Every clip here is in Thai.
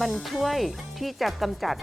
มันช่วยที่จะกำจัด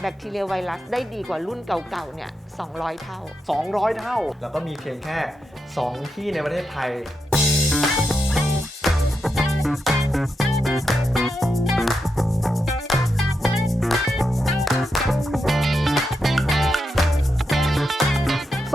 แบคทีเรียไวรัสได้ดีกว่ารุ่นเก่าๆเนี่ย200 เท่า 200 เท่า แล้วก็มีเพียงแค่ 2 ที่ในประเทศไทย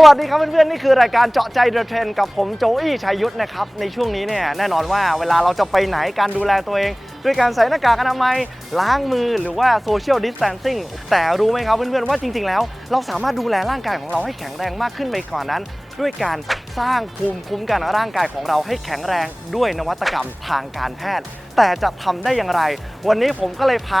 วัสดีครับเพื่อนๆ นี่คือรายการเจาะใจเดอะเทรนกับผมโจอี้ชัยยุทธนะครับ ในช่วงนี้เนี่ยแน่นอนว่าเวลาเราจะไปไหนการดูแลตัวเอง ด้วยการใส่หน้ากากอนามัย ล้างมือหรือว่าโซเชียลดิส a ทนซิ่งแต่รู้ไหมครับเพื่อนๆ ว่าจริงๆ แล้วเราสามารถดูแลร่างกายของเราให้แข็งแรงมากขึ้นไปก่อนนั้น ด้วยการสร้างภูมิคุ้มกันร่างกายของเราให้แข็งแรงด้วยนวัตกรรมทางการแพทย์ แต่จะทำได้อย่างไร วันนี้ผมก็เลยพา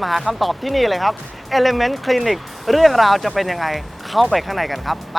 มาหาคำตอบที่นี่เลยครับ Element Clinic เรื่องราวจะเป็นยังไงเข้าไปข้างในกันครับไป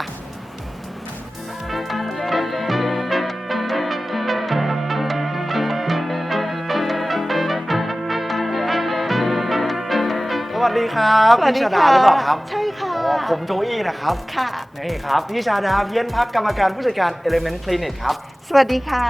วัสดีครับสวัสพี่ดีชาดาค่ะหรือเปล่าครับใช่ค่ะ อ๋อผมโจอี้นะครับค่ะ นี่ครับพี่ชาดาเพี้ยนพักกรรมการผู้จัดการ Element Clinic ครับ สวัสดีค่ะ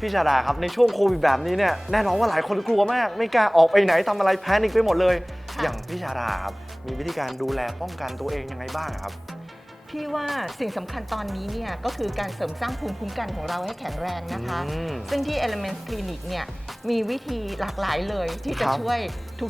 พี่ชาดาครับในช่วงโควิดแบบนี้เนี่ยแน่นอนว่าหลายคนกลัวมาก ไม่กล้าออกไปไหนทำอะไรแพนิคไปหมดเลย ค่ะ อย่างพี่ชาดาครับมีวิธีการดูแลป้องกันตัวเองยังไงบ้างอะครับ พี่ว่าสิ่งสำคัญตอนนี้เนี่ยก็คือการเสริมสร้างภูมิคุ้มกันของเราให้แข็งแรงนะคะ อืม ซึ่งที่ Element Clinic เนี่ยมีวิธีหลากหลายเลยที่จะครับ ช่วย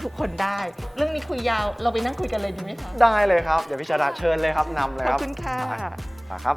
ทุกๆ คนได้ เรื่องนี้คุยยาวเราไปนั่งคุยกันเลยดีไหมคะ ได้เลยครับ เดี๋ยวพี่ชาดาเชิญเลยครับนำเลยขคอบรับคุณค่ะ มาครับ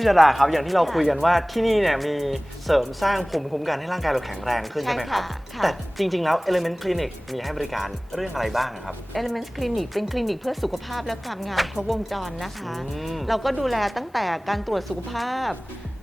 พี่ชาดาครับอย่างที่เราคุยกันว่าที่นี่เนี่ยมีเสริมสร้างภูมิคุ้มกันให้ร่างกายเราแข็งแรงขึ้นใช่ใช่ไหมครับค่ะค่ะ แต่จริง ๆ แล้ว Element Clinic มีให้บริการเรื่องอะไรบ้างอะครับ Element Clinic เป็นคลินิกเพื่อสุขภาพและความงามครบวงจรนะคะ อืมเราก็ดูแลตั้งแต่การตรวจสุขภาพ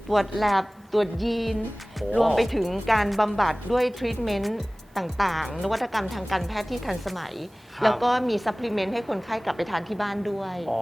ตรวจแลบตรวจยีน โอ้ รวมไปถึงการบำบัดด้วยทรีทเมนต์ต่างๆ นวัตกรรมทางการแพทย์ที่ทันสมัยครับแล้วก็มีซัพพลีเมนต์ให้คนไข้กลับไปทานที่บ้านด้วย อ๋อ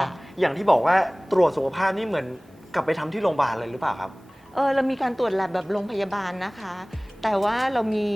ค่ะ อย่างที่บอกว่าตรวจสุขภาพนี่เหมือน กลับไปทำที่โรงพยาบาลเลยหรือเปล่าครับ เออเรามีการตรวจแลบแบบโรงพยาบาลนะคะ แต่ว่าเรามี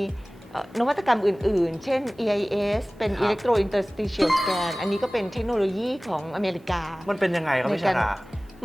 เอ่อนวัตกรรมอื่น ๆ เช่น EIS เป็น ครับ Electro Interstitial Scan อันนี้ก็เป็นเทคโนโลยีของอเมริกา มันเป็นยังไงครับในพี่กาชารดา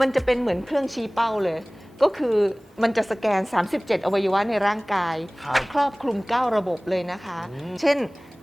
มันจะเป็นเหมือนเครื่องชี้เป้าเลย ก็คือมันจะสแกน 37 อวัยวะในร่างกาย ครับครอบคลุม 9 ระบบเลยนะคะ อืม เช่น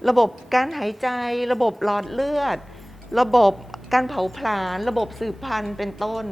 ระบบการหายใจ ระบบหลอดเลือด ระบบการเผาผลาญ ระบบสืบพันธุ์เป็นต้น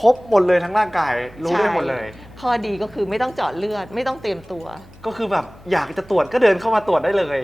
ครบหมดเลยทั้งร่างกายรู้ได้ใช่หมดเลย ข้อดีก็คือไม่ต้องเจาะเลือดไม่ต้องเตรียมตัว ก็คือแบบอยากจะตรวจก็เดินเข้ามาตรวจได้เลย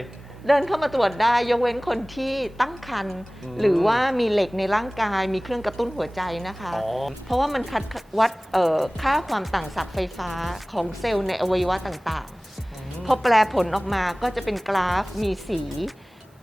เดินเข้ามาตรวจได้ยกเว้นคนที่ตั้งครรภ์อืมหรือว่ามีเหล็กในร่างกาย มีเครื่องกระตุ้นหัวใจนะคะ อ๋อ เพราะว่ามันคัดวัดเอ่อค่าความต่างศักย์ไฟฟ้าของเซลล์ในอวัยวะต่างๆ พอแปลผลออกมาก็จะเป็นกราฟมีสี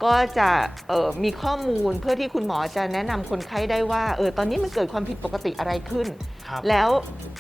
ก็จะเอ่อมีข้อมูลเพื่อที่คุณหมอจะแนะนำคนไข้ได้ว่าเออตอนนี้มันเกิดความผิดปกติอะไรขึ้นครับแล้ว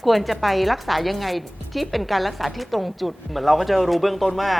ควรจะไปรักษายังไงที่เป็นการรักษาที่ตรงจุด เหมือนเราก็จะรู้เบื้องต้นว่า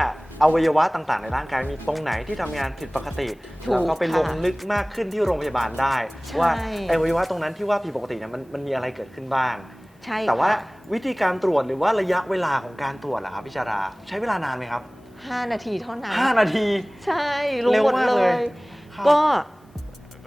อวัยวะต่างๆ ในร่างกายมีตรงไหนที่ทำงานผิดปกติถูกแล้วก็ไปค่ะลงลึกมากขึ้นที่โรงพยาบาลได้ใช่ว่าไออวัยวะตรงนั้นที่ว่าผิดปกติเนี่ยมันมันมีอะไรเกิดขึ้นบ้างใช่แต่ว่าค่ะวิธีการตรวจหรือว่าระยะเวลาของการตรวจล่ะครับพี่ชาดาใช้เวลานานไหมครับ 5 นาทีเท่านั้น 5 นาที ใช่ รู้เร็วหมดมากเลเลย ย ครับ ก็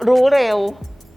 รู้เร็ว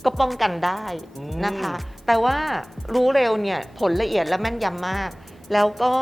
ก็ป้องกันได้อืมนะคะ แต่ว่ารู้เร็วเนี่ยผลละเอียดและแม่นยำมาก แล้วก็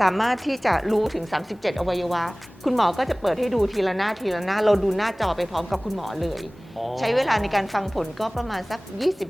สามารถที่จะรู้ถึง 37 อวัยวะ คุณหมอก็จะเปิดให้ดูทีละหน้าทีละหน้า เราดูหน้าจอไปพร้อมกับคุณหมอเลยอ๋อใช้เวลาในการฟังผลก็ประมาณสัก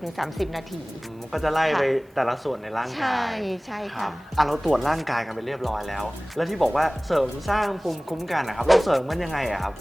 20-30 นาทีอืมก็จะไล่ค่ะไปแต่ละส่วนในร่างกาย ใช่ใช่ครัค่ะบอะเราตรวจร่างกายกันไปเรียบร้อยแล้ว แล้วที่บอกว่าเสริมสร้างภูมิคุ้มกันนะครับเราเสริมมันยังไงอะครับ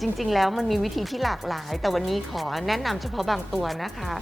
จริง ๆ แล้วมันมีวิธีที่หลากหลาย แต่วันนี้ขอแนะนำเฉพาะบางตัวนะคะ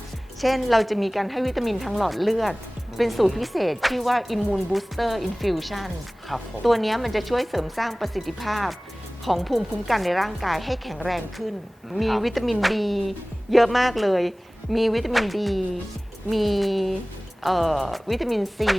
เช่นเราจะมีการให้วิตามินทางหลอดเลือด เป็นสูตรพิเศษชื่อว่า Immune Booster Infusion ครับผมตัวเนี้ยมันจะช่วยเสริมสร้างประสิทธิภาพของภูมิคุ้มกันในร่างกายให้แข็งแรงขึ้น มีวิตามินดีเยอะมากเลย มีวิตามินดี มีเอ่อวิตามินซี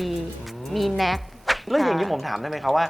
มีแนกแล้วอย่างนี้ผมถามได้ไหมครับว่า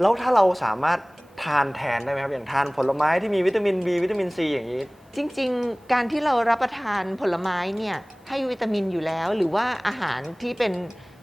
แล้วถ้าเราสามารถทานแทนได้ไหมครับ อย่างทานผลไม้ที่มีวิตามิน B วิตามิน C อย่างนี้ จริงๆ การที่เรารับประทานผลไม้เนี่ยให้วิตามินอยู่แล้ว หรือว่าอาหารที่เป็น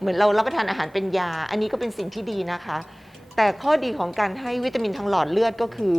เหมือนเรารับประทานอาหารเป็นยา อันนี้ก็เป็นสิ่งที่ดีนะคะ แต่ข้อดีของการให้วิตามินทางหลอดเลือดก็คือ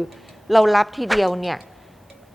เรารับทีเดียวเนี่ย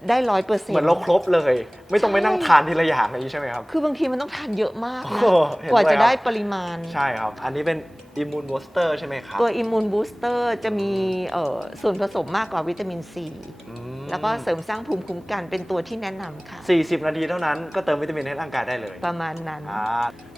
ได้ร้อยเปอร์เซ็นเหมืต์อนเราครบเลย ไม่ต้องไปใช่นั่งทานทีละอย่างอย่างนี้ใช่ไหมครับ คือบางทีมันต้องทานเยอะมากนะโอ้เห็นกว่าด้วยจะครับได้ปริมาณ ใช่ครับ อันนี้เป็น อิมมูนบูสเตอร์ใช่ไหมครับ ตัวอิมมูนบูสเตอร์จะมีเอ่อส่วนผสมมากกว่าวิตามินซีอืมแล้วก็เสริมสร้างภูมิคุ้มกันเป็นตัวที่แนะนำค่ะ 40 นาทีเท่านั้นก็เติมวิตามินให้ร่างกายได้เลย ประมาณนั้นอ่า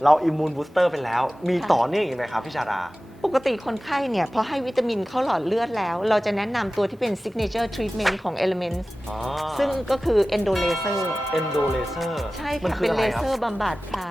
เราอิมมูนบูสเตอร์ไปแล้ว มีค่ะต่อเนื่องอีกไหมครับพี่ชาดาปกติคนไข้เนี่ยพอให้วิตามินเข้าหลอดเลือดแล้ว เราจะแนะนำตัวที่เป็น signature treatment ของ Elements อ๋อซึ่งก็คือ endo laser เอนโดเลเซอร์ใช่มันค่ะคือเป็นอะไรเลครัเซบอร์บำบัดค่ะ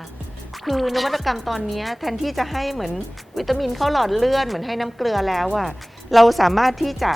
คือนวัตกรรมตอนเนี้ยแทนที่จะให้เหมือนวิตามินเข้าหลอดเลือดเหมือนให้น้ำเกลือแล้วอะเราสามารถที่จะ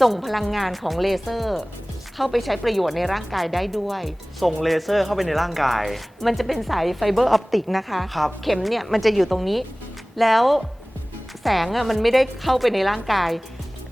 ส่งพลังงานของเลเซอร์ เข้าไปใช้ประโยชน์ในร่างกายได้ด้วย ส่งเลเซอร์เข้าไปในร่างกาย มันจะเป็นสายไฟเบอร์ออปติกนะคะครับเข็มเนี่ยมันจะอยู่ตรงนี้ แล้วแสงอะมันไม่ได้เข้าไปในร่างกาย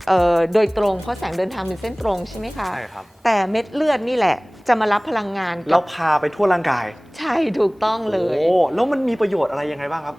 เอ่อโดยตรงเพราะแสงเดินทางเป็นเส้นตรงใช่ไหมคะใช่ครับแต่เม็ดเลือดนี่แหละ จะมารับพลังงานแล้กัวบพาไปทั่วร่างกายใช่ถูกต้องเลย โอ้แล้วมันมีประโยชน์อะไรยังไงบ้างครับ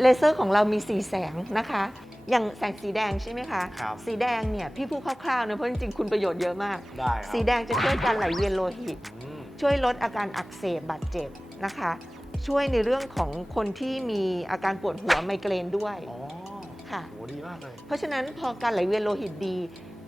เลเซอร์ของเรามีสีแสงนะคะ อย่างแสงสีแดงใช่ไหมคะ ครับ สีแดงเนี่ยพี่พูดคร่าวๆนะเพราะจริงๆคุณประโยชน์เยอะมาก ได้ครับสีแดงจะช่วยการไหลเวียนโลหิต อืมช่วยลดอาการอักเสบบาดเจ็บนะคะ ช่วยในเรื่องของคนที่มีอาการปวดหัวไมเกรนด้วยอ๋อค่ะ โหดีมากเลย เพราะฉะนั้นพอการไหลเวียนโลหิตดี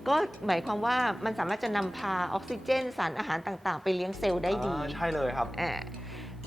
ก็หมายความว่ามันสามารถจะนำพาออกซิเจน สารอาหารต่างๆ ไปเลี้ยงเซลล์ได้ดีอ่าใช่เลยครับ อ่า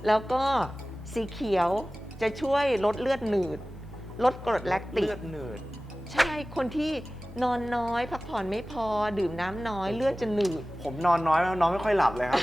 แล้วก็สีเขียวจะช่วยลดเลือดหนืด ลดกรดแลคติก เลือดหนืด ใช่ คนที่ นอนน้อย พักผ่อนไม่พอดื่มน้ำน้อยเลือดจะหนืด ผมนอนน้อยแล้วนอนไม่ค่อยหลับเลยครับ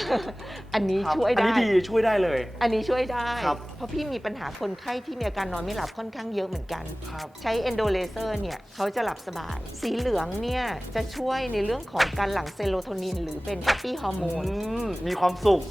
อันนี้ครับช่วยอันได้ นี้ดีช่วยได้เลย อันนี้ช่วยได้ ครับ เพราะพี่มีปัญหาคนไข้ที่มีอาการนอนไม่หลับค่อนข้างเยอะเหมือนกัน ครับ ใช้เอนโดเลเซอร์เนี่ยเขาจะหลับสบาย สีเหลืองเนี่ยจะช่วยในเรื่องของการหลั่งเซโรโทนิน หรือเป็นแฮปปี้ฮอร์โมน อืมมีความสุข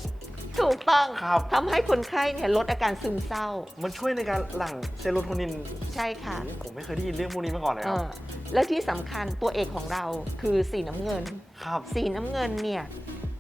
ถูกต้องครับ ทำให้คนไข้เนี่ยลดอาการซึมเศร้า มันช่วยในการหลั่งเซโรโทนินใช่ค่ะผมไม่เคยได้ยินเรื่องพวกนี้มาก่อนเลยเอครับอแล้วที่สำคัญตัวเอกของเราคือสีน้ำเงิน ครับสีน้ำเงินเนี่ย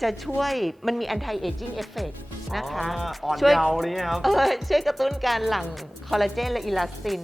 จะช่วยมันมี anti aging effect นะคะอ๋ออ่อนช่วย เยาว์นี่ครับเออช่วยกระตุ้นการหลั่งคอลลาเจนและอิลาสตินม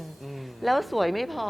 แล้วสวยไม่พอ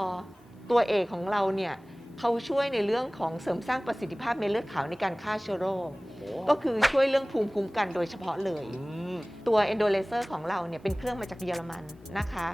ตัวเอกของเราเนี่ย เขาช่วยในเรื่องของเสริมสร้างประสิทธิภาพเม็ดเลือดขาวในการฆ่าเชื้อโรคโอ้ก็คือช่วยเรื่องภูมิคุ้มกันโดยเฉพาะเลยอืมตัวเอนโดเลเซอร์ของเราเนี่ยเป็นเครื่องมาจากเยอรมันนะคะ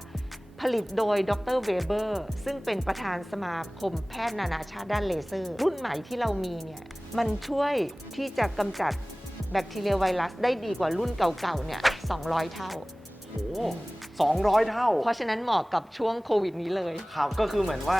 ผลิตโดยดรเวเบอร์ซึ่งเป็นประธานสมาคมแพทย์นานาชาติด้านเลเซอร์ รุ่นใหม่ที่เรามีเนี่ยมันช่วยที่จะกำจัดแบคทีเรียไวรัสได้ดีกว่ารุ่นเก่าๆเนี่ย200 เท่าโอ้สองร้อยเท่า เพราะฉะนั้นเหมาะกับช่วงโควิดนี้เลย ครับ ก็คือเหมือนว่า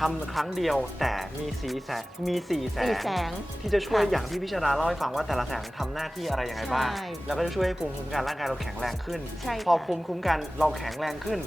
ทำครั้งเดียวแต่มีสีแสงมีสี่แสสีงแสง ที่จะช่วยค่ะอย่างที่พิชราเล่าให้ฟังว่าแต่ละแสงทำหน้าที่อะไรยังไงบ้าง ใช่แล้วก็จะช่วยให้ภูมิคุ้มกันร่างกายเราแข็งแรงขึ้น ใช่พอค่ะ ภูมิคุ้มกันเราแข็งแรงขึ้น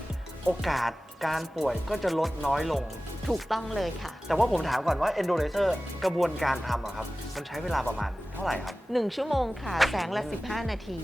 โอกาสการป่วยก็จะลดน้อยลง ถูกต้องเลยค่ะ แต่ว่าผมถามก่อนว่า endo laser กระบวนการทำอะครับ มันใช้เวลาประมาณเท่าไหร่ครับ 1 ชั่วโมงค่ะ แสงละ 15 นาที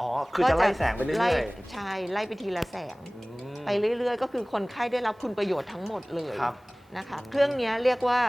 อ๋อ คือจะไล่แสงไปเรื่ล่อยใช่ไล่ไปทีละแสง ๆอืมไปเรื่อยๆ ก็คือคนไข้ได้รับคุณประโยชน์ทั้งหมดเลย ครับ นะคะอืมเครื่องเนี้ยเรียกว่า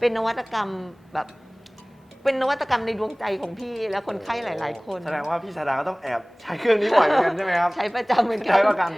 เป็นนวัตกรรมแบบเป็นนวัตกรรมในดวงใจของพี่และคนไข้หลาย ๆ คน แสดงว่าพี่ชาดาก็ต้องแอบใช้เครื่องนี้บ่อยเหมือนกันใช่ไหมครับ ใช้ประจำเหมือนกัใช้ประกัน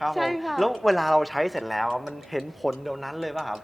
ครับผมใช่ค่ะ แล้วเวลาเราใช้เสร็จแล้วมันเห็นผลเดี๋ยวนั้นเลยป่ะครับ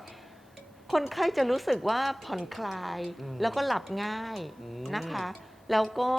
คนไข้จะรู้สึกว่าผ่อนคลายอืมแล้วก็หลับง่ายอืมนะคะ แล้วก็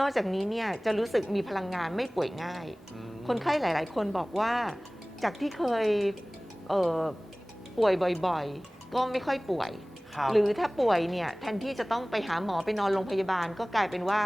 นอกจากนี้เนี่ยจะรู้สึกมีพลังงานไม่ป่วยง่ายอืมคนไข้หลาย ๆ คนบอกว่าจากที่เคยเอ่อ ป่วยบ่อยๆ ก็ไม่ค่อยป่วย ครับหรือถ้าป่วยเนี่ยแทนที่จะต้องไปหาหมอไปนอนโรงพยาบาล ก็กลายเป็นว่า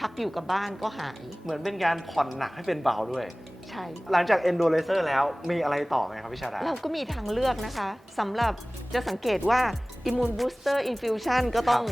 พักอยู่กับบ้านก็หายเหมือนเป็นการผ่อนหนักให้เป็นเบาด้วย ใช่ หลังจาก endo laser แล้วมีอะไรต่อไหมครับพี่ชาดา เราก็มีทางเลือกนะคะสำหรับจะสังเกตว่า Immune Booster Infusion ก็ต้อง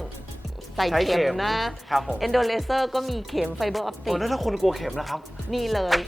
ใส่ใช้เข็เข็มมนะครับผม Endo Laser ก็มีเข็มไฟเบอร์ออปติโอ้กแล้วถ้าคนกลัวเข็มนะครับ นี่เลย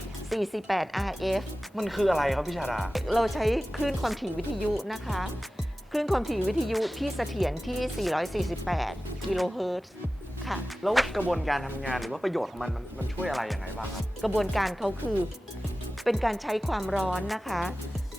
448 RF มันคืออะไรครับพี่ชาดา เราใช้คลื่นความถี่วิทยุนะคะ คลื่นความถี่วิทยุที่เสถียรที่ 448 กิโลเฮิรตซ์ค่ะ แล้วกระบวนการทำงานหรือว่าประโยชน์ของมันมันมันช่วยอะไรยังไงบ้างครับ กระบวนการเขาคือเป็นการใช้ความร้อนนะคะ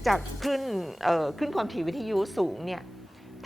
จากคลื่นเอ่อคลื่นความถี่วิทยุสูงเนี่ย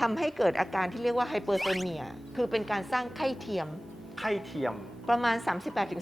ทำให้เกิดอาการที่เรียกว่าไฮเปอร์โทเนีย คือเป็นการสร้างไข้เทียม ไข้เทียม ประมาณ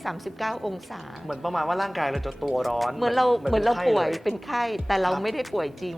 38-39 องศา เหมือนประมาณว่าร่างกายเราจะตัวร้อน เหมือนเราเหมือนเราไข้ป่วยลเป็นไข้ แต่เราครับไม่ได้ป่วยจริง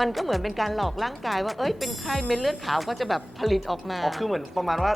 มันก็เหมือนเป็นการหลอกร่างกายว่าเอ้ยเป็นไข้เม็ดเลือดขาวก็จะแบบผลิตออกมาอ๋อคือเหมือนประมาณว่า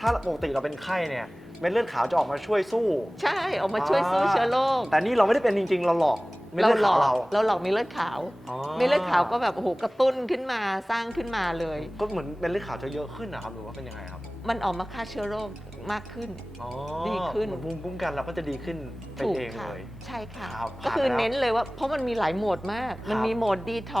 ถ้าปกติเราเป็นไข้เนี่ยเม็ดเลือดขาวจะออกมาช่วยสู้ ใช่ออกมาช่วยสู้เชื้อโรคแต่นี่เราไม่ได้เป็นจริง ๆ เราหลอก เม็ดเราเลือดหลขาอวกเราเราหลอกเม็ดเลือดขาว อ๋อเม็ดเลือดขาวก็แบบโอ้โหกระตุ้นขึ้นมาสร้างขึ้นมาเลย ก็เหมือนเม็ดเลือดขาวจะเยอะขึ้นนะครับหรือว่าเป็นยังไงครับมันออกมาฆ่าเชื้อโรคมากขึ้น อ๋อดีขึ้น เหมือนภูมิคุ้มกันเราก็จะดีขึ้นเป็นถูกเองค่ะ เลย ใช่ค่ะ ครับก็คือผ่านไปแล้วเน้นเลยว่าเพราะมันมีหลายโหมดมาก มันครับ มีโหมดดีท็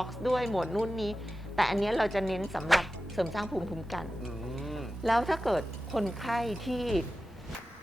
อกซ์ด้วยโหมดนู่นนี้ แต่อันเนี้ยเราจะเน้นสำหรับเสริมสร้างภูมิคุ้มกัน อืมแล้วถ้าเกิดคนไข้ที่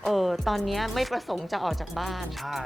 เออตอนเนี้ยไม่ประสงค์จะออกจากบ้าน ใช่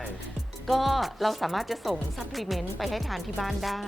ก็เราสามารถจะส่งซัพพลีเมนต์ไปให้ทานที่บ้านได้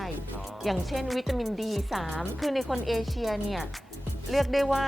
อย่างเช่นวิตามิน D3 คือในคนเอเชียเนี่ย เรียกได้ว่า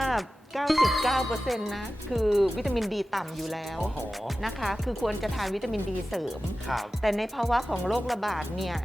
99%นะ คือวิตามินดีต่ำอยู่แล้วโอ้โหนะคะ คือควรจะทานวิตามินดีเสริมครับแต่ในภาวะของโรคระบาดเนี่ย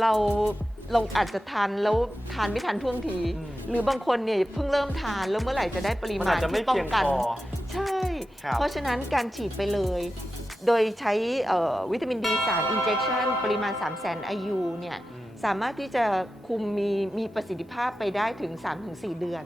เรา เราอาจจะทานแล้วทานไม่ทันท่วงที อืมหรือบางคนเนี่ยเพิ่งเริ่มทานแล้วเมื่อไหร่จะได้ปริมันมาอาณจจะไม่ที่ป้อเพีงยงกัน พอ ใช่ ครับเพราะฉะนั้นการฉีดไปเลย โดยใช้เอ่อวิตามินดี3 injection ปริมาณ 3 0 0 0 0 0 IU เนี่ย อืม สามารถที่จะคุมมีมีประสิทธิภาพไปได้ถึง 3-4 เดือน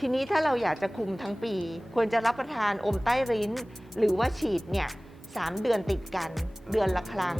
ทีนี้ถ้าเราอยากจะคุมทั้งปี ควรจะรับประทานอมใต้ลิ้น หรือว่าฉีดเนี่ยสามเดือนติดกัน เดือนละครั้ง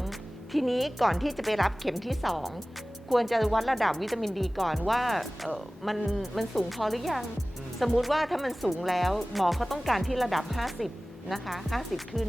ทีนี้ก่อนที่จะไปรับเข็มที่ 2 ควรจะวัดระดับวิตามินดีก่อนว่าเออมันมันสูงพอหรือยังอืมสมมุติว่าถ้ามันสูงแล้วหมอเขาต้องการที่ระดับ 50 นะคะ 50 ขึ้น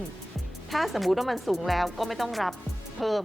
ถ้าสมมุติว่ามันสูงแล้วก็ไม่ต้องรับเพิ่ม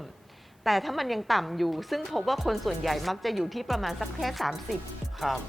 แต่ถ้ามันยังต่ำอยู่ ซึ่งพบว่าคนส่วนใหญ่มักจะอยู่ที่ประมาณสักแค่ 30 ครับ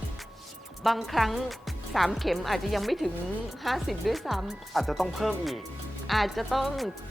บางครั้ง 3 เข็มอาจจะยังไม่ถึง 50 ด้วยซ้อาจจะต้องเพิ่มอีกำอาจจะต้อง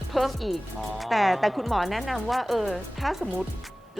เพิ่มอีกอ๋อแต่แต่คุณหมอแนะนำว่าเออถ้าสมมติ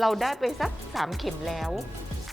เราได้ไปสัก 3 เข็มแล้ว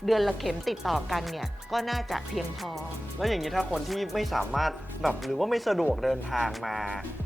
เดือนละเข็มติดต่อกันเนี่ย ก็น่าจะเพียงพอ แล้วอย่างนี้ถ้าคนที่ไม่สามารถแบบหรือว่าไม่สะดวกเดินทางมา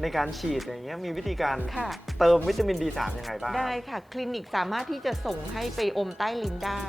ในการฉีดอย่างเงี้ยมีวิธีการค่ะ เติมวิตามิน D3 ยังไงบ้างได้ค่ะ คลินิกสามารถที่จะส่งให้ไปอมใต้ลิ้นได้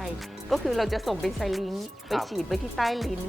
ก็คือเราจะส่งเป็นไซลิงค์ไปฉีดไปที่ใต้ลิ้น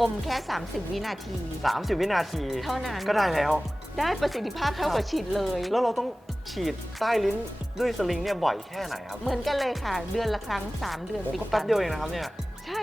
อมแค่ 30 วินาที 30 วินาที เท่านั้น ก็ได้แล้ว ได้ประสิทธิภาพเท่ากับฉีดเลย แล้วเราต้อง ฉีดใต้ลิ้นด้วยสลิงเนี่ยบ่อยแค่ไหนครับเหมือนกันเลยค่ะ เดือนละครั้ง 3 เดือนผมติดก็กัแป๊บเดียวเองนะครับเนี่ย ใช่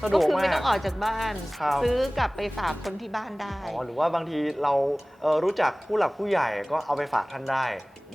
สะดก็วกคือไม่มากต้องออกจากบ้าน ครับ ซื้อกลับไปฝากคนที่บ้านได้ อ๋อหรือว่าบางทีเราเอ่อรู้จักผู้หลักผู้ใหญ่ก็เอาไปฝากท่านได้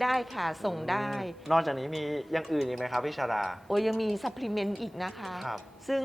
ได้ค่ะส่งได้นอกจากนี้มีอย่างอื่นอีกไหมครับพี่ชาดา โอ้ยังมีซัพพลีเมนต์อีกนะคะ ครับ ซึ่ง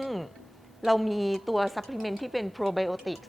เรามีตัวซัพพลีเมนต์ที่เป็นโปรไบโอติก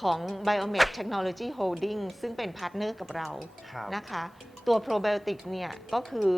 ของ Biomed Technology Holding ซึ่งเป็นพาร์ทเนอร์กับเราครับ นะคะ ตัวโปรไบโอติกเนี่ยก็คือ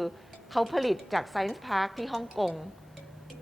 เขาผลิตจาก Science Park ที่ฮ่องกง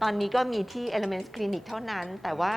ตอนนี้ก็มีที่ Elements Clinic เท่านั้น แต่ว่า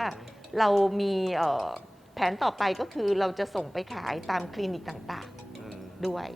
เรามีเอ่อแผนต่อไปก็คือเราจะส่งไปขายตามคลินิกต่างอืมๆด้วย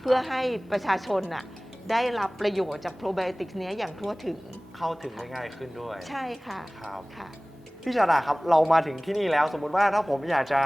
เพื่อให้ประชาชนน่ะได้รับประโยชน์จากโปรไบโอติกเนี้ยอย่างทั่วถึง เข้าถึงได้ง่ายขึ้นด้วย ใช่ค่ะครับค่ะพี่ชาดาครับเรามาถึงที่นี่แล้ว สมมุติว่าถ้าผมอยากจะ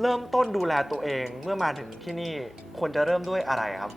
เริ่มต้นดูแลตัวเองเมื่อมาถึงที่นี่ควรจะเริ่มด้วยอะไรครับ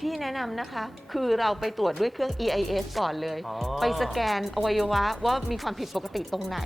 พี่แนะนำนะคะ คือเราไปตรวจด้วยเครื่อง EIS ก่อนเลย อ๋อ ไปสแกนอวัยวะว่ามีความผิดปกติตรงไหน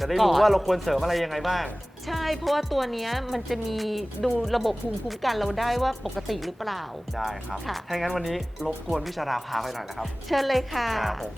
จะได้รู้ก่อน ว่าเราควรเสริมอะไรยังไงบ้าง ใช่ เพราะว่าตัวเนี้ยมันจะมีดูระบบภูมิคุ้มกันเราได้ว่าปกติหรือเปล่า ได้ครับ ค่ะ ถ้างั้นวันนี้รบกวนพี่ชาดาพาไปหน่อยนะครับเชิญเลยค่ะ ครับผม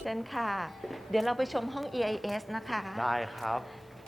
เชิญค่ะ เดี๋ยวเราไปชมห้อง EIS นะคะ ได้ครับ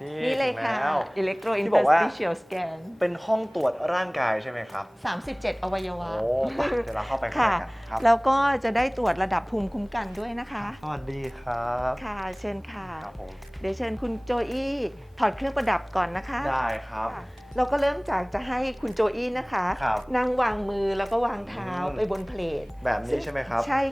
นี่นี่เลยค่ะ ถึงแล้ว Electro ที่บอกว่า Interstitial Scan เป็นห้องตรวจร่างกายใช่ไหมครับ 37 อวัยวะ โอ้ไปเดี๋ยวเราเข้าไปข้างค่ะ ในกันครับ แล้วก็จะได้ตรวจระดับภูมิคุ้มกันด้วยนะคะ สวัสดีครับค่ะ เชิญค่ะ ครับผม เดี๋ยวเชิญคุณโจอี้ถอดเครื่องประดับก่อนนะคะ ได้ครับ ค่ะ เราก็เริ่มจากจะให้คุณโจอี้นะคะ ครับนั่งวางมือแล้วก็วางเท้าอืม ไปบนเพลทแบบนี้ใช่ไหมครับ ใช่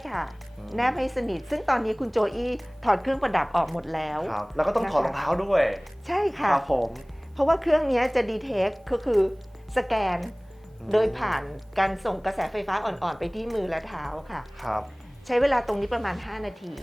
ค่ะ อืม แนบให้สนิท ซึ่งตอนนี้คุณโจอี้ถอดเครื่องประดับออกหมดแล้ว ครับ แล้วก็ต้องถอดรองเท้าด้วยใช่คค่ะรับผมเพราะว่าเครื่องนี้จะดีเทคก็คือสแกนอืมโดยผ่านการส่งกระแสไฟฟ้าอ่อนๆ ไปที่มือและเท้าค่ะ ครับ ใช้เวลาตรงนี้ประมาณ 5 นาที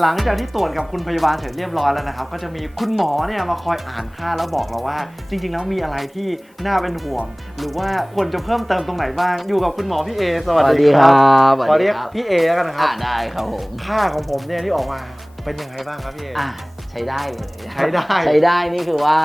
หลังจากที่ตรวจกับคุณพยาบาลเสร็จเรียบร้อยแล้วนะครับ ก็จะมีคุณหมอเนี่ยมาคอยอ่านค่าแล้วบอกเราว่า จริง ๆ แล้วมีอะไรที่น่าเป็นห่วง หรือว่าควรจะเพิ่มเติมตรงไหนบ้าง อยู่กับคุณหมอพี่เอสวัสดีครับบขอเรียกพี่เอแล้วกันนะครับอ่าได้ครับผมค่าของผมเนี่ยที่ออกมาเป็นยังไงบ้างครับพี่เออ่าใช้ได้เลย ใช้ได้ ใช้ได้นี่คือว่า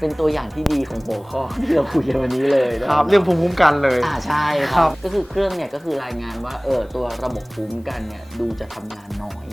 เป็นตัวอย่างที่ดีของหัวข้อที่เราคุยกันวันนี้เลยนะ ครับ เรื่องภูมิคุ้มกันเลย อ่าใช่คครัรับ บ ก็คือเครื่องเนี่ยก็คือรายงานว่าเออตัวระบบภูมิคุ้มกันเนี่ยดูจะทำงานน้อย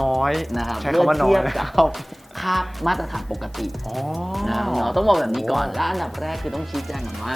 น้อยนะครับใช้คำว่าน้อยเมื่อเทียบนะกับครับค่ามาตรฐานปกติอ๋อ นะครับเนาะต้องบอกแบบนี้ก่อนและอันดับแรกคือต้องชี้แจงก่อนว่า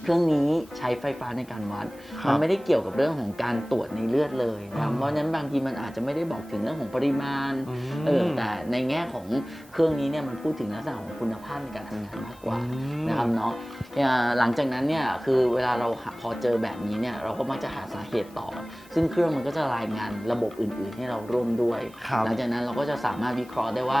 เครื่องนี้ใช้ไฟฟ้าในการวัด ครับมันไม่ได้เกี่ยวกับเรื่องของการตรวจในเลือดเลยนะครับอืมเพราะฉะนั้นบางทีมันอาจจะไม่ได้บอกถึงเรื่องของปริมาณอืม เออแต่ในแง่ของเครื่องนี้เนี่ยมันพูดถึงลักษณะของคุณภาพในการทำงานมากกว่าอืมนะครับเนาะอ่าหลังจากนั้นเนี่ยคือเวลาเราหาพอเจอแบบนี้เนี่ยเราก็มักจะหาสาเหตุต่อ ซึ่งเครื่องมันก็จะรายงานระบบอื่นๆ ให้เราร่วมด้วย ครับ หลังจากนั้นเราก็จะสามารถวิเคราะห์ได้ว่า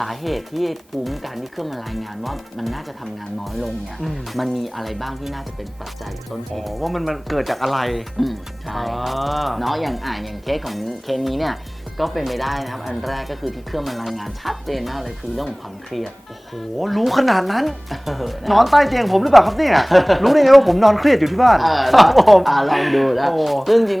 สาเหตุที่ภูมิคุ้มกันที่เครื่องมันรายงานว่ามันน่าจะทำงานน้อยลงเนี่ยอืม มันมีอะไรบ้างที่น่าจะเป็นปัจจัยหรือต้นเหอ๋อตุว่ามันมันเกิดจากอะไรอืมใช่อ๋อเนาะอย่างอ่าอย่างเคสของเคสนี้เนี่ยก็เป็นไปได้นะครับ อันแรกก็คือที่เครื่องมันรายงานชัดเจนมากเลยคือเรื่องของความเครียดโอ้โหรู้ขนาดนั้น เออนะนอนใต้เตียงผมหรือเปล่าครับเนี่ย รู้ได้ไงว่าผมนอนเครียดอยู่ที่บ้านเออครับผม อ่าลองดูนะโอ้ซึ่งจริง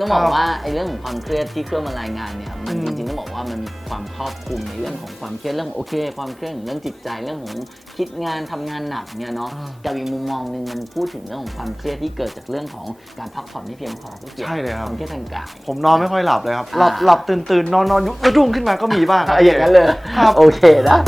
ๆต้องบอครักบว่าไอ้เรื่องของความเครียดที่เครื่องมันรายงานเนี่ยมันอืมจริงๆต้องบอก ว่ามันมีความครอบคลุมในเรื่องของความเครียดเรื่องโอเค ความเครียดของเรื่องจิตใจเรื่องของคิดงานทำงานหนักเนี่ยเนาะอ่ากับอีกมุมมองหนึ่งมันพูดถึงเรื่องของความเครียดที่เกิดจากเรื่องของการพักผ่อนไม่เพียงพอก็เกี่ยวใช่เลยคกัรับบความเครียดทางกายผมนอนไม่ค่อยหลับเลยครับอ่าหลับหลับตื่นตื่นนอนนอนยุกระดุ้งขึ้นมาก็มีบ้างครับอะอย่างนั้นเลยครับโอเคนะ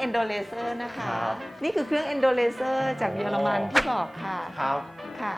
อันนี้คือห้อง endo laser นะคะ ครับ นี่คือเครื่อง endo laser จากเยอรมันโอ้ที่บอกค่ะครับ ค่ะ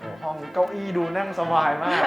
โอ้ห้องเก้าอี้ดูนั่งสบายมาก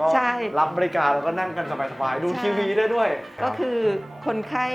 ก็ใช่รับบริการแล้วก็นั่งกันสบายๆ ดูใช่ ทีวีได้ด้วยก็คือคนไข้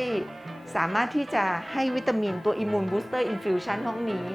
สามารถที่จะให้วิตามินตัว Immune Booster Infusion ห้องนี้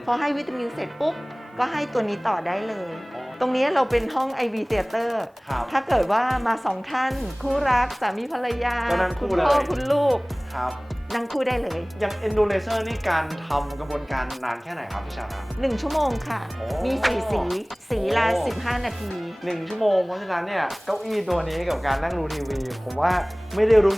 มพอให้วิตามินเสร็จปุ๊บ ก็ให้ตัวนี้ต่อได้เลยอ๋อตรงนี้เราเป็นห้อง IV Theater ครับ ถ้าเกิดว่ามาสองท่าน คู่รักสามีภรรยาก็นั่งคู่คุณพ่อเลย คุณลูก ครับ นั่งคู่ได้เลย อย่าง endo laser นี่การทำกระบวนการนานแค่ไหนครับพี่ชานะ1ชั่วโมงค่ะ โอ้มีสีสีสีละโอ้ 15 นาที หนึ่งชั่วโมงเพราะฉะนั้นเนี่ยเก้าอี้ตัวนี้กับการนั่งดูทีวี ผมว่าไม่ได้รู้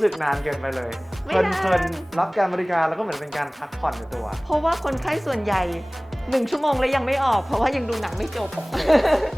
สึกนานเกินไปเลยไม่เพลินนาน เพลินรับการบริการแล้วก็เหมือนเป็นการพักผ่อนในตัว เพราะว่าคนไข้ส่วนใหญ่ 1 ชั่วโมงแล้วยังไม่ออก เพราะว่ายังดูหนังไม่จบ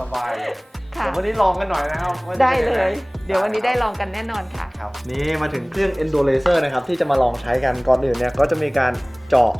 สบายเลย ค่ะ เดี๋ยววันนี้ลองกันหน่อยนะครับว่าจะได้ป็นเลงงย เดี๋ยววันนี้ได้ครับลองกันแน่นอนค่ะ ครับนี่มาถึงเครื่อง endo laser นะครับที่จะมาลองใช้กันก่อนอื่นเนี่ยก็จะมีการเจาะ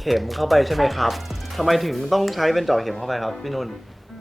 เข็มเข้าไปใช่ไหมครับทำไมถึงต้องใช้เป็นเจาะเข็มเข้าไปครับพี่นุ่น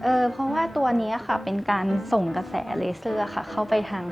เออเพราะว่าตัวเนี้ยค่ะเป็นการส่งกระแสเลเซอร์ค่ะ เข้าไปทาง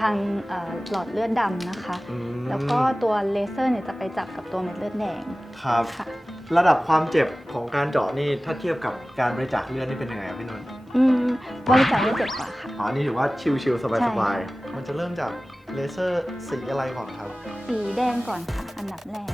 ทางเอ่อหลอดเลือดดำนะคะ อืมแล้วก็ตัวเลเซอร์เนี่ยจะไปจับกับตัวเม็ดเลือดแดงครับ ค่ะ ระดับความเจ็บของการเจาะนี่ถ้าเทียบกับการบริจาคเลือดนี่เป็นยังไงครับพี่นุ่นอืมบริจาคเลือดเจ็บกว่าค่ะ อ๋อนี่ถือว่าชิลๆสใช่บายๆมันจะเริ่มจากเลเซอร์สีอะไรก่อนครับสีแดงก่อนค่ะ อันดับแรก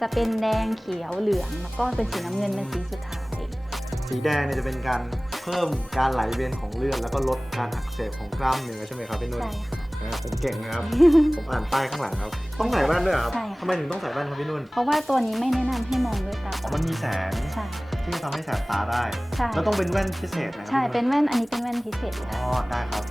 จะเป็นแดงเขียวเหลืองแล้วก็เป็นสีน้ำเงินเป็นสีสุดท้าย สีแดงเนี่ยจะเป็นการเพิ่มการไหลเวียนของเลือดแล้วก็ลดการอักเสบของกล้ามเนื้อใช่ไหมครับพี่นุ่นใช่ค่ะเออ ผมเก่งนะครับ ผมอ่านป้ายข้างหลังครับ ต้องใส่แว่นด้วยเหรอครับใช่ค่ะ ทำไมถึงต้องใส่แว่นครับพี่นุ่นเพราะว่าตัวนี้ไม่แนะนำให้มองด้วยตาอ๋อมันมีแสงใช่ที่จะทำให้แสบตาได้ ใช่แล้วต้องเป็นแว่นพิเศษนะครัใช่พี่เป็นแว่นอันนี้เป็นแว่นพิเศษอ๋ค่ะอได้ครับ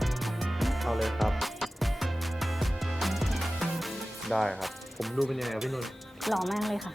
เอาเลยครับ ได้ครับ ผมดูเป็นยังไงครับพี่นุ่น หล่อมากเลยค่ะ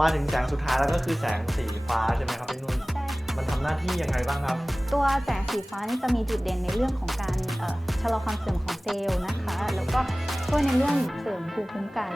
มาถึงแสงสุดท้ายแล้วก็คือแสงสีฟ้าใช่ไหมครับพี่นุ่นใช่ค่ะมันทำหน้าที่ยังไงบ้างครับ ตัวแสงสีฟ้านี่จะมีจุดเด่นในเรื่องของการเอ่อชะลอความเสื่อมของเซลล์นะคะ แล้วก็ช่วยในเรื่องเสริมภูมิคุ้มกัน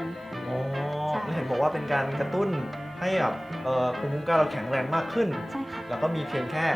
อ๋อใช่แล้วเห็นบอกว่าเป็นการกระตุ้นให้แบบเอ่อภูมิคุ้มกันเราแข็งแรงมากขึ้นใช่ค่ะแล้วก็มีเพียงแค่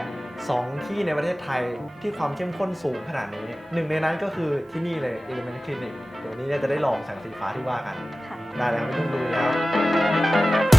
2 ที่ในประเทศไทยที่ความเข้มข้นสูงขนาดนี้ หนึ่งในนั้นก็คือที่นี่เลย Element Clinic เดี๋ยววนนี้เนี่ยจะได้ลองแสงสีฟ้าที่ว่ากันค่ะได้แล้วไม่ต้องดูแล้ว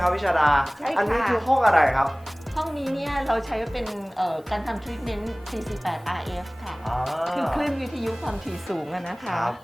ครับวิชาดา ใช่ค่ะ อันี้คือห้องอะไรครับห้องนี้เนี่ยเราใช้เป็นเอ่อการทำทรีทเมนต์ 48 RF ค่ะ อ่า คือคลื่นวิทยุความถี่สูงอะนะคะ ครับ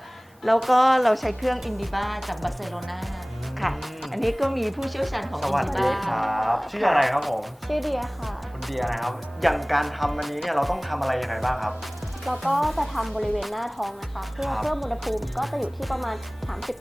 แล้วก็เราใช้เครื่องอินดิบ้าจากบาร์เซโลนาอืมค่ะ อืม อันนี้ก็มีผู้เชี่ยวชาญของสวัสดีที่คบ้านรับ ชื่ออะไรครับผม ชื่อเดียค่ะ คุณเดียนะครับ อย่างการทำอันนี้เนี่ยเราต้องทำอะไรยังไงบ้างครับ แล้วก็จะทำบริเวณหน้าท้องนะคะ เพื่อครับเพิ่มอุณหภูมิก็จะอยู่ที่ประมาณ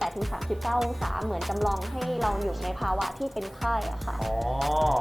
38-39 องศาเหมือนจำลองให้เราอยู่ในภาวะที่เป็นไข้อะค่ะอ๋อ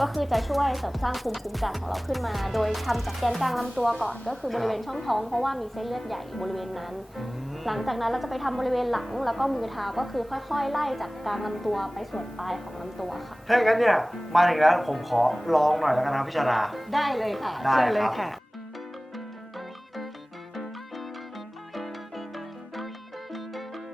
ก็คือจะช่วยเสริมสร้างภูมิคุ้มกันของเราขึ้นมา โดยทำจากแกนกลางลำตัวก่อน ก็คือบริเวณช่องท้องเพราะว่ามีเส้นเลือดใหญ่บริเวณนั้นอืมหลังจากนั้นเราจะไปทำบริเวณหลังแล้วก็มือเท้าก็คือค่อย ๆ ไล่จากกลางลำตัวไปส่วนปลายของลำตัวค่ะถ้าอย่างนั้นเนี่ยมาถึงแล้วผมขอลองหน่อยแล้วกันนะพี่ชาดาได้เลยค่ะได้เชิญเลยครับค่ะ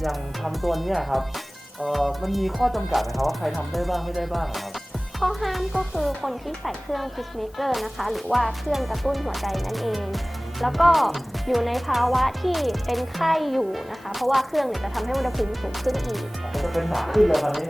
อย่างทำตัวเนี้ครับเอ่อมันมีข้อจำกัดไหมครับว่าใครทำได้บ้างไม่ได้บ้างครับ ข้อห้ามก็คือคนที่ใส่เครื่องพิชเมเกอร์นะคะ หรือว่าเครื่องกระตุ้นหัวใจนั่นเอง แล้วก็อยู่ในภาวะที่เป็นไข้อยู่นะคะ เพราะว่าเครื่องเนี่ยจะทำให้อุณหภูมิสูงขึ้นอีก จะเป็นหนักขึ้นเลยคราวนี้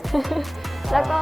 แล้วก็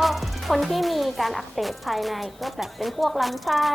คนที่มีการอักเสบภายในก็แบบเป็นพวกลำไส้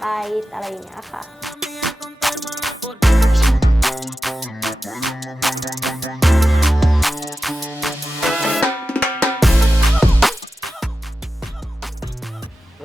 ไตอะไรอย่างเงี้ยค่ะ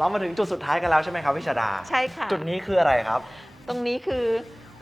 เรามาถึงจุดสุดท้ายกันแล้วใช่ไหมครับพี่ชาดา ใช่ค่ะ จุดนี้คืออะไรครับ ตรงนี้คือ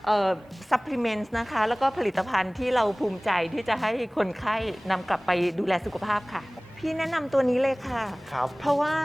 เอ่อ supplements นะคะ แล้วก็ผลิตภัณฑ์ที่เราภูมิใจที่จะให้คนไข้นำกลับไปดูแลสุขภาพค่ะ พี่แนะนำตัวนี้เลยค่ะครับเพราะว่า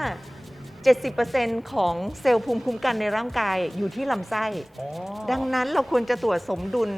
70%ของเซลล์ภูมิคุ้มกันในร่างกายอยู่ที่ลำไส้อ๋อดังนั้นเราควรจะตรวจสมดุล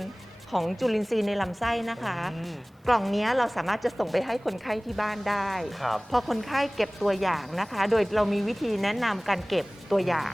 ของจุลินทรีย์ในลำไส้นะคะ อืม กล่องเนี้ยเราสามารถจะส่งไปให้คนไข้ที่บ้านได้ ครับพอคนไข้เก็บตัวอย่างนะคะ โดยเรามีวิธีแนะนำการเก็บตัวอย่าง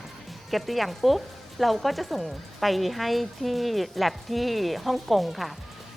เก็บตัวอย่างปุ๊บเราก็จะส่งไปให้ที่แลบที่ฮ่องกงค่ะ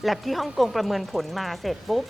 แลบที่ฮ่องกงประเมินผลมาเสร็จปุ๊บ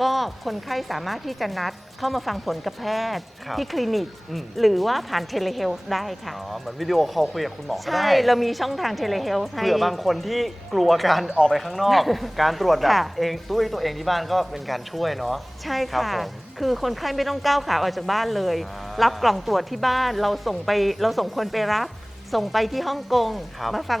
ก็คนไข้สามารถที่จะนัดเข้ามาฟังผลกับแพทย์ครับที่คลินิก อืม หรือว่าผ่านเทเลเฮลท์ได้ค่ะ อ๋อเหมือนวิดีโอคอลคุยกับคุณหมอก็ใช่ได้เรามีช่องทางเทเลเฮลท์ให้ เผื่อบางคนที่กลัวการออกไปข้างนอก การตรวจแบบค่ะ เองด้วยตัวเองที่บ้านก็เป็นการช่วยเนาะ ใช่ครับค่ะ ผมคือคนไข้ไม่ต้องก้าวขาออกจากบ้านเลย อ่ารับกล่องตรวจที่บ้านเราส่งไปเราส่งคนไปรับ ส่งไปที่ฮ่องกง ครับ มาฟัง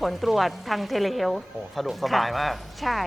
ผลตรวจทางเทเลเฮลท์ โอ้สะดวกสบายมาก ใช่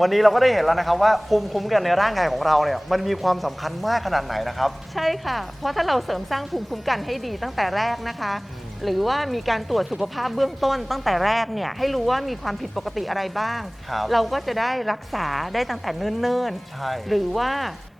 วันนี้เราก็ได้เห็นแล้วนะครับว่าภูมิคุ้มกันในร่างกายของเราเนี่ยมันมีความสำคัญมากขนาดไหนนะครับ ใช่ค่ะ เพราะถ้าเราเสริมสร้างภูมิคุ้มกันให้ดีตั้งแต่แรกนะคะอืมหรือว่ามีการตรวจสุขภาพเบื้องต้นตั้งแต่แรกเนี่ยให้รู้ว่ามีความผิดปกติอะไรบ้าง ครับ เราก็จะได้รักษาได้ตั้งแต่เนิ่นใช่ๆ หรือว่า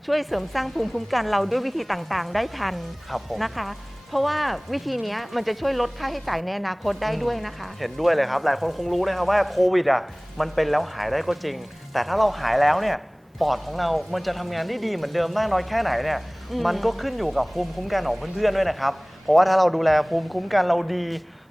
ช่วยเสริมสร้างภูมิคุ้มกันเราด้วยวิธีต่างๆ ได้ทันครับผม นะคะเพ ราะว่าวิธีเนี้ยมันจะช่วยลดค่าใช้จ่ายในอนาคตได้ด้วยนะคะ เห็นด้วยเลยครับ หลายคนคงรู้นะครับว่าโควิดอะมันเป็นแล้วหายได้ก็จริง แต่ถ้าเราหายแล้วเนี่ยปอดของเรามันจะทำงานได้ดีเหมือนเดิมมากน้อยแค่ไหนเนี่ยอืมมันก็ขึ้นอยู่กับภูมิคุ้มกันของเพื่อนๆด้วยนะครับ เพราะว่าถ้าเราดูแลภูมิคุ้มกันเราดี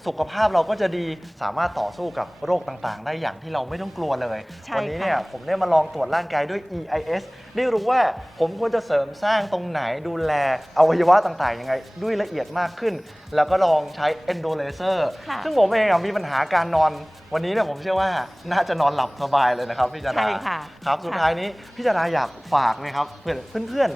สุขภาพเราก็จะดีสามารถต่อสู้กับโรคต่างๆ ได้อย่างที่เราไม่ต้องกลัวเลย ใช่วันี้เนี่ยค่ะผมได้มาลองตรวจร่างกายด้วย EIS ได้รู้ว่าผมควรจะเสริมสร้างตรงไหนดูแลอวัยวะต่างๆยังไง ด้วยละเอียดมากขึ้น แล้วก็ลองใช้ endo laser ค่ะ ซึ่งผมเองอะมีปัญหาการนอน วันนี้เนี่ยผมเชื่อว่าน่าจะนอนหลับสบายเลยนะครับพี่จารา ใช่ค่ะ ครับสุดค่ะท้ายนี้พี่จาราอยากฝากไหมครับเพื่อนเพื่อน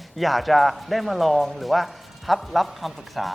ๆอยากจะได้มาลองหรือว่ารับรับคำปรึกษา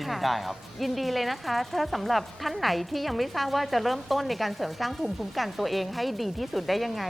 ที่นี่ได้ครับ ยินดีเลยนะคะ ถ้าสำหรับท่านไหนที่ยังไม่ทราบว่าจะเริ่มต้นในการเสริมสร้างภูมิคุ้มกันตัวเองให้ดีที่สุดได้ยังไง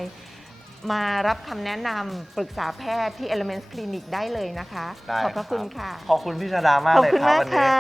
มารับคำแนะนำปรึกษาแพทย์ที่ Elements Clinic ได้เลยนะคะ ได้ขอบพระคุณค่ะ ขอบคุณพี่ชาดามากขอบเลยคุณครับมากวันนี้ค่ะ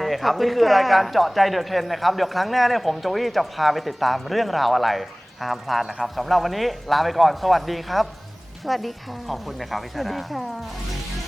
นี่ครับขอบคุณนี่คือค่ะรายการเจาะใจเดอะเทรนนะครับ เดี๋ยวครั้งหน้าเนี่ยผมโจวี่จะพาไปติดตามเรื่องราวอะไรห้ามพลาดนะครับสำหรับวันนี้ลาไปก่อนสวัสดีครับ สวัสดีค่ะขอบคุณนะครับพี่สชาวัสดา ดีค่ะ